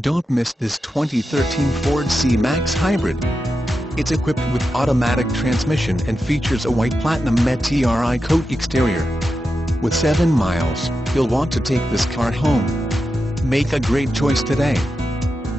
Don't miss this 2013 Ford C-Max Hybrid. It's equipped with automatic transmission and features a white platinum Met-TRI coat exterior. With 7 miles, you'll want to take this car home. Make a great choice today.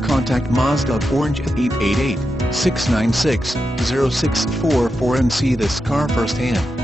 Contact Mazda Orange at 888-696-0644 and see this car firsthand.